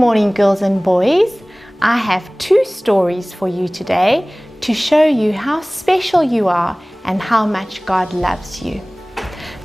morning, girls and boys. I have two stories for you today to show you how special you are and how much God loves you.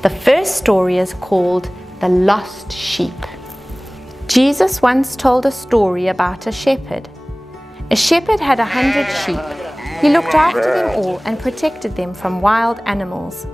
The first story is called The Lost Sheep. Jesus once told a story about a shepherd. A shepherd had a hundred sheep. He looked after them all and protected them from wild animals.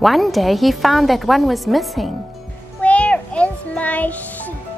One day he found that one was missing. Where is my sheep?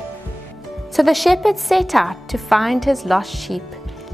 So the shepherd set out to find his lost sheep,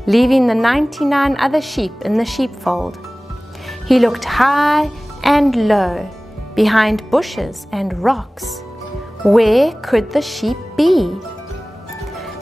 leaving the 99 other sheep in the sheepfold. He looked high and low, behind bushes and rocks. Where could the sheep be?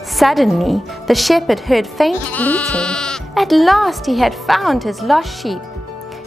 Suddenly, the shepherd heard faint bleating. At last he had found his lost sheep.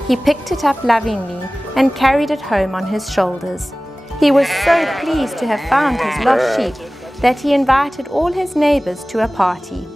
He picked it up lovingly and carried it home on his shoulders. He was so pleased to have found his lost sheep that he invited all his neighbors to a party.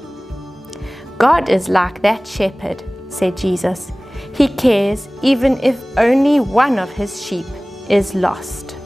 God is like that shepherd, said Jesus. He cares even if only one of his sheep is lost.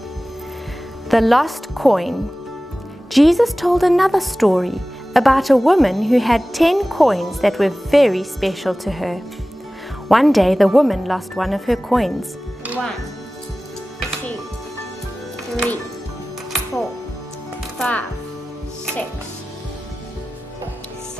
The lost coin. Jesus told another story about a woman who had 10 coins that were very special to her. One day the woman lost one of her coins. One, two, three,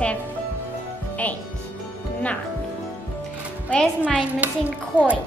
seven, eight, nine. Where's my missing coin?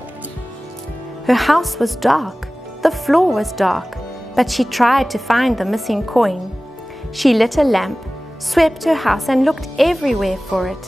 Her house was dark, the floor was dark, but she tried to find the missing coin. She lit a lamp, swept her house, and looked everywhere for it.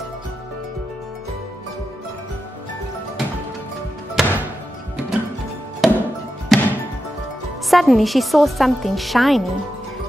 Suddenly she saw something shiny.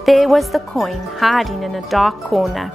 There was the coin hiding in a dark corner.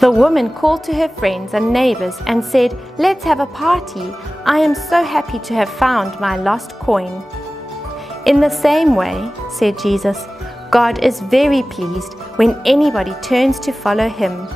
The woman called to her friends and neighbors and said, Let's have a party. I am so happy to have found my lost coin. In the same way, said Jesus, God is very pleased when anybody turns to follow him.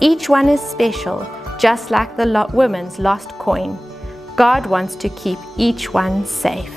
Each one is special, just like the lo- woman's lost coin. God wants to keep each one safe.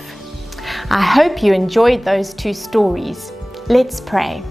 I hope you enjoyed those two stories. Let's pray.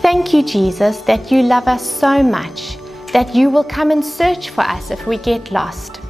Thank you, Jesus, that you love us so much, that you will come and search for us if we get lost.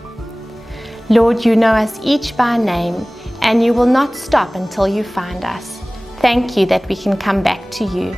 Lord, you know us each by name, and you will not stop until you find us. Thank you that we can come back to you.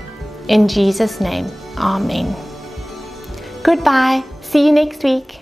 In Jesus' name, Amen. Goodbye. See you next week.